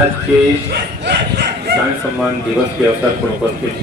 आज के किसान सम्मान दिवस के अवसर पर उपस्थित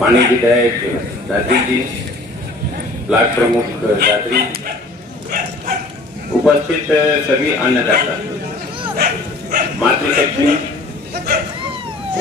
माननीय विधायक दादी जी ब्लॉक प्रमुख दादरी उपस्थित सभी अन्नदाता मातृशक्ति,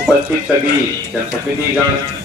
उपस्थित सभी जनप्रतिनिधिगण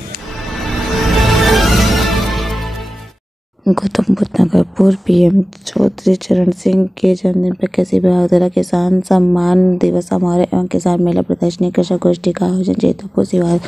गौतम बुद्ध नगर, पूर्व पीएम चौधरी चरण सिंह के जन्मदिन पर कृषि विभाग द्वारा किसान सम्मान दिवस समारोह एवं किसान मेला प्रदर्शनी, कृषक गोष्ठी का आयोजन, जेतुपुर शिवाल,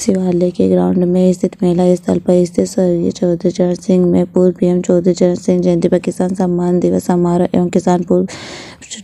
शिवालय के ग्राउंड में स्थित मेला स्थल पर स्थित स्वर्गीय चौधरी चरण सिंह में पूर्व पीएम चौधरी चरण सिंह जयंती पर किसान सम्मान दिवस समारोह एवं किसान पूर्व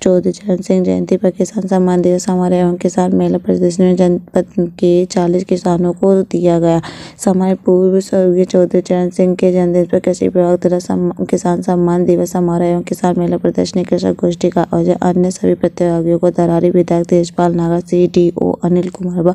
चौधरी चरण सिंह जयंती पर किसान सम्मान दिवस समारोह एवं किसान मेला प्रदर्शनी में जनपद के चालीस किसानों को दिया गया। समारोह पूर्व स्वर्गीय चौधरी चरण सिंह के जन्मदिन पर कृषि द्वारा सम्मा- किसान सम्मान दिवस समारोह एवं किसान मेला प्रदर्शनी कृषक गोष्ठी का आयोजन अन्य सभी प्रतिभागियों को दरारी विधायक Tejpal Nagar C D O Anil Kumar व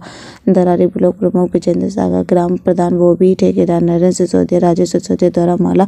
दरारी ब्लॉक प्रमुख विजेंद्र सागर, ग्राम प्रधान बोबी ठेकेदार नरेंद्र सिसोदिया, राजेश सिसोदिया द्वारा माला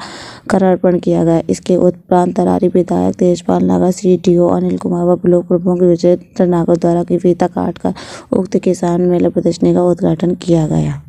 करार्पण किया गया। इसके उपरांत दरारी विधायक Tejpal Nagar C D O Anil Kumar व ब्लॉक प्रमुख विजेंद्र नागर द्वारा की फीता काटकर उक्त किसान मेला प्रदर्शनी का उद्घाटन किया गया।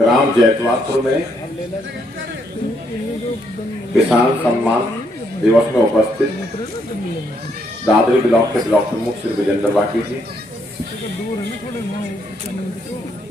ग्राम जैतवापुर में किसान सम्मान दिवस में उपस्थित दादरी ब्लॉक के ब्लॉक प्रमुख श्री विजेंद्र बाकी जी,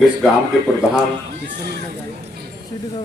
इस गाँव के प्रधान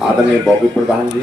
आदरणीय बॉबी प्रधान जी,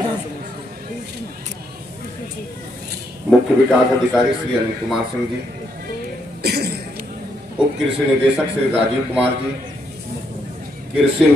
मुख्य विकास अधिकारी श्री अनिल कुमार सिंह जी, उप कृषि निदेशक श्री राजीव कुमार जी कृषि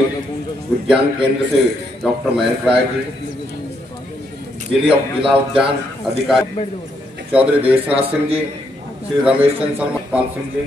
विज्ञान केंद्र से डॉक्टर मयंक राय जी, जिला जिला उद्यान अधिकारी चौधरी देशराज सिंह जी, श्री रमेश चंद्र शर्मा पाल सिंह जी।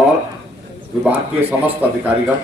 और विभाग के समस्त अधिकारीगण।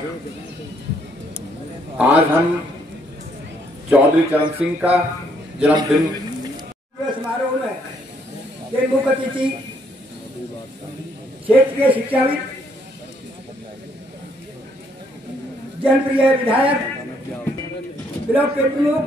आज हम चौधरी चरण सिंह का जन्मदिन समारोह में मुख्य अतिथि क्षेत्रीय शिक्षाविद जनप्रिय विधायक ब्लॉक के प्रमुख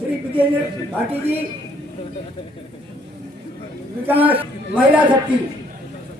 श्री विजेंद्र भाटी जी, विकास महिला शक्ति।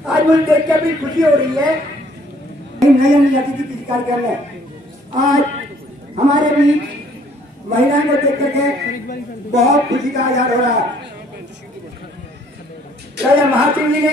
आज मुझे देख कर भी खुशी हो रही है। नई नई अतिथि किसी कार्यक्रम में। आज हमारे बीच महिलाओं को देख करके बहुत खुशी का आधार हो रहा है। राजा महार सिंह जी ने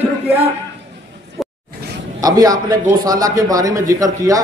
शुरू किया, अभी आपने गौशाला के बारे में ज़िक्र किया।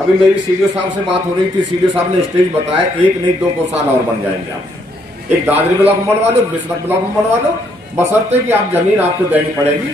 अभी मेरी सीडीओ साहब से बात हो रही थी, सीडीओ साहब ने स्टेज बताया, एक नहीं, दो गौशाला और बन जाएँगे आप। एक दादरी ब्लॉक में बनवा लो बिस्मत ब्लॉक में बनवा लो। बसरते कि आप ज़मीन आपको देनी पड़ेगी।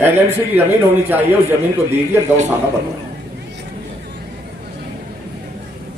एनएमसी की ज़मीन होनी चाहिए, उस ज़मीन को दीजिए, गौशाला बनवाए।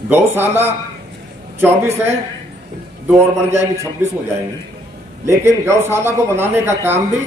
गौशाला 24 है, दो और बन जाएँगे 26 हो जाएँगे। लेकिन गौशाला को बनाने का काम भी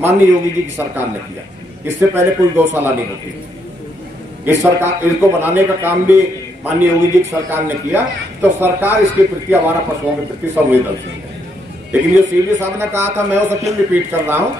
माननीय योगी जी की सरकार ने किया। इससे पहले कोई गौशाला नहीं होती इस सरकार, इसको बनाने का काम भी माननीय योगी जी की सरकार ने किया तो सरकार इसके प्रति हमारा पशुओं के प्रति संवेदनशील है। लेकिन जो सीडी साहब ने कहा था, मैं उसे फिर रिपीट कर रहा हूँ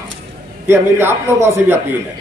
कि मेरी आप लोगों से भी अपील है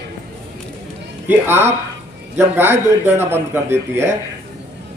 कि आप जब गाय दूध देना बंद कर देती है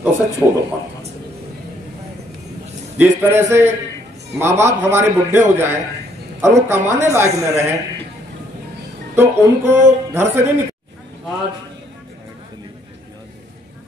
तो उसे छोड़ो मत। जिस तरह से माँ बाप हमारे बुढ़े हो जाएँ और वो कमाने लायक न रहे तो उनको घर से नहीं निकल आज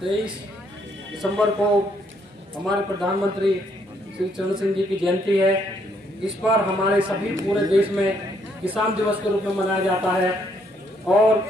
तेईस दिसंबर को हमारे प्रधानमंत्री श्री चरण सिंह जी की जयंती है। इस पर हमारे सभी पूरे देश में किसान दिवस के रूप में मनाया जाता है और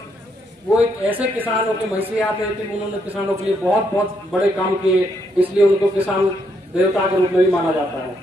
वो एक ऐसे किसानों के महिषी आते हैं कि उन्होंने किसानों के लिए बहुत बहुत बड़े काम किए, इसलिए उनको किसान देवता के रूप में भी माना जाता है।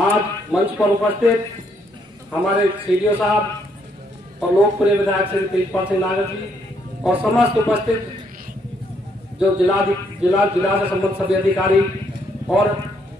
आज मंच पर उपस्थित हमारे सीडीओ साहब और लोकप्रिय विधायक श्री तेजपाल सिंह नागर जी और समस्त उपस्थित जो जिला जिला जिला से संबंधित सभी अधिकारी और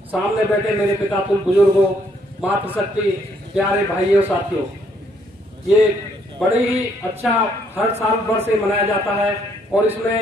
सामने बैठे मेरे पिता तुल बुज़ुर्गों, मातृशक्ति, प्यारे भाइयों, साथियों, ये बड़े ही अच्छा हर साल भर से मनाया जाता है और इसमें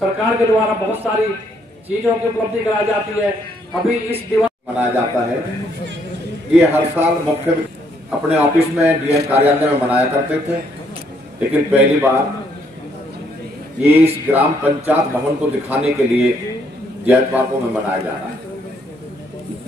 सरकार के द्वारा बहुत सारी चीज़ों की उपलब्धि कराई जाती है। अभी इस दिवस मनाया जाता है। ये हर साल मुख्य अपने ऑफ़िस में डीएम कार्यालय में मनाया करते थे। लेकिन पहली बार ये इस ग्राम पंचायत भवन को दिखाने के लिए जैतवापों में मनाया जा रहा है।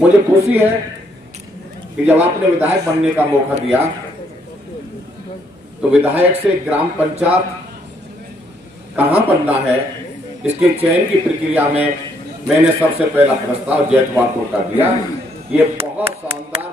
मुझे खुशी है कि जब आपने विधायक बनने का मौका दिया तो विधायक से ग्राम पंचायत कहाँ बनना है इसके चयन की प्रक्रिया में मैंने सबसे पहला प्रस्ताव जैतवाल को कर दिया। ये बहुत शानदार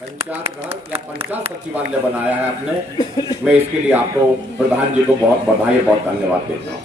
पंचायत घर या पंचायत सचिवालय बनाया है आपने। मैं इसके लिए आपको प्रधान जी को बहुत बधाई बहुत धन्यवाद देता हूँ।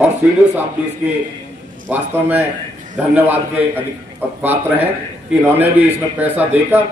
और सीडीओ साहब भी इसके वास्तव में धन्यवाद के अधिक पात्र हैं कि इन्होंने भी इसमें पैसा देकर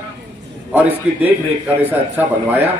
और इसकी देख रेख कर इसे अच्छा बनवाया।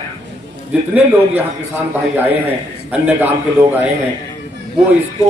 जितने लोग यहाँ किसान भाई आए हैं, अन्य गाँव के लोग आए हैं, वो इसको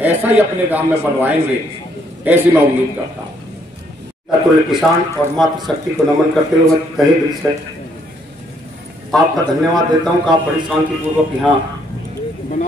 ऐसा ही अपने गाँव में बनवाएँगे ऐसी मैं उम्मीद करता हूँ। अतुल्य किसान और मातृशक्ति को नमन करते हुए मैं कहे दिल से आपका धन्यवाद देता हूँ आप बड़ी शांतिपूर्वक यहाँ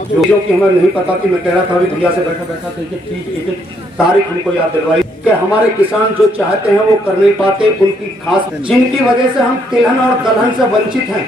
जो जो कि हमें नहीं पता थी, मैं कह रहा था, अभी भैया से बैठा बैठा एक एक एक तारीख हमको याद दिलवाई कि हमारे किसान जो चाहते हैं वो कर नहीं पाते, उनकी खास जिनकी वजह से हम तिलहन और दलहन से वंचित हैं।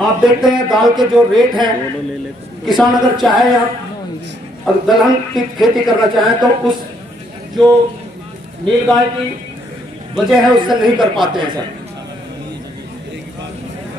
आप देखते हैं दाल के जो रेट हैं, किसान अगर चाहे आप दलहन की खेती करना चाहे तो उस जो नीलगाय की वजह है उससे नहीं कर पाते हैं, सर।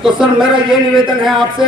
तो सर, मेरा ये निवेदन है आपसे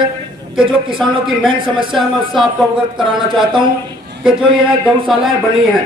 कि जो किसानों की मेन समस्या है, मैं उससे आपको अवगत कराना चाहता हूँ कि जो ये गौशालाएँ बनी हैं,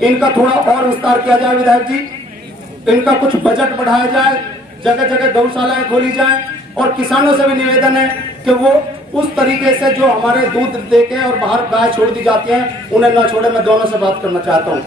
इनका थोड़ा और विस्तार किया जाए, विधायक जी। इनका कुछ बजट बढ़ाया जाए जगह जगह गौशालाएँ खोली जाए और किसानों से भी निवेदन है कि वो उस तरीके से जो हमारे दूध देके और बाहर गाय छोड़ दी जाती है, उन्हें न छोड़े, मैं दोनों से बात करना चाहता हूँ।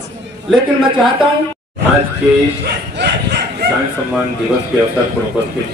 लेकिन मैं चाहता हूँ आज के किसान सम्मान दिवस के अवसर पर उपस्थित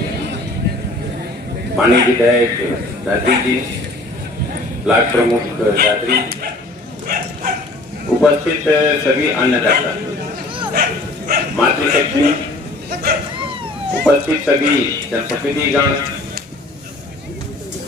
माननीय विधायक दादी जी, ब्लॉक प्रमुख दादरी उपस्थित सभी अन्नदाता, मातृशक्ति उपस्थित सभी जनप्रतिनिधिगण,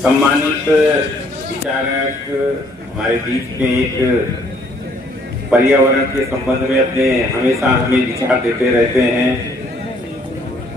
सम्मानित विचारक, हमारे बीच में एक पर्यावरण के संबंध में अपने हमेशा हमें विचार देते रहते हैं।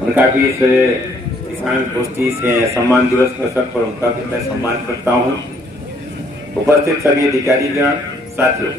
उनका भी इस किसान गोष्ठी से सम्मान दिवस के अवसर पर उनका भी मैं सम्मान करता हूँ। उपस्थित सभी अधिकारीगण, साथियों,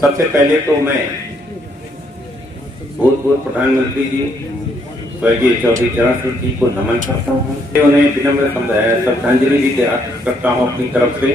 सबसे पहले तो मैं भूतपूर्व प्रधानमंत्री जी स्वर्गीय चौधरी चरण सिंह जी को नमन करता हूँ। उन्हें विनम्र श्रद्धांजलि भी करता हूँ अपनी तरफ़ से।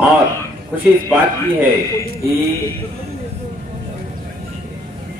और खुशी इस बात की है कि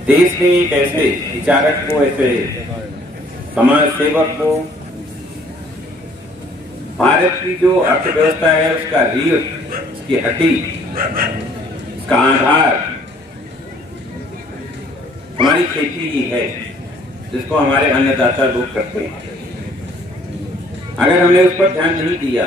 देश में एक ऐसे विचारक को, ऐसे समाज सेवक को, भारत की जो अर्थव्यवस्था है, उसका रीढ़, उसकी हड्डी, उसका आधार हमारी खेती ही है, जिसको हमारे अन्नदाता लोग करते हैं। अगर हमने उस पर ध्यान नहीं दिया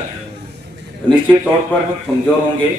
तो निश्चित तौर पर हम कमज़ोर होंगे,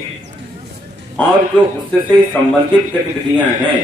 और जो उससे संबंधित गतिविधियाँ हैं,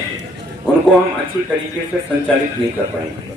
उनको हम अच्छी तरीके से संचालित नहीं कर पाएँगे।